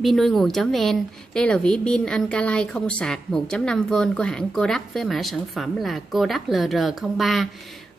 Pin nuôi nguồn.vn Đây là vỉ pin alkaline không sạc 1.5V của hãng Kodak với mã sản phẩm là Kodak LR03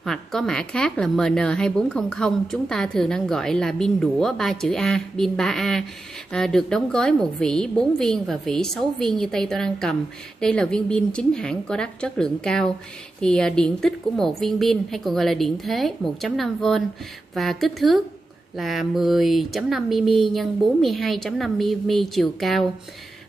hoặc có mã khác là MN2400 chúng ta thường đang gọi là pin đũa 3 chữ A, pin 3A à, được đóng gói một vỉ 4 viên và vỉ 6 viên như tay tôi đang cầm. Đây là viên pin chính hãng Kodak chất lượng cao. Thì à, điện tích của một viên pin hay còn gọi là điện thế 1.5V và kích thước là 10.5 mm nhân 42.5 mm chiều cao.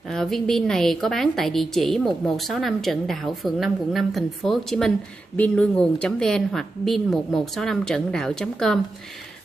À, viên pin này có bán tại địa chỉ 1165 Trận Đạo, phường 5, quận 5, thành phố Hồ Chí Minh, pin nuôi nguồn.vn hoặc pin 1165 trận đạo.com.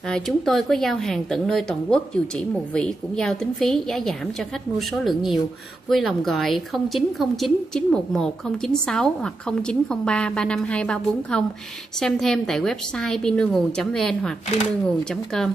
À, chúng tôi có giao hàng tận nơi toàn quốc dù chỉ một vỉ cũng giao tính phí giá giảm cho khách mua số lượng nhiều vui lòng gọi 0909 911 096 hoặc 0903 352 340 xem thêm tại website pinuôi nguồn.vn hoặc pinuôi nguồn.com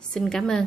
xin cảm ơn.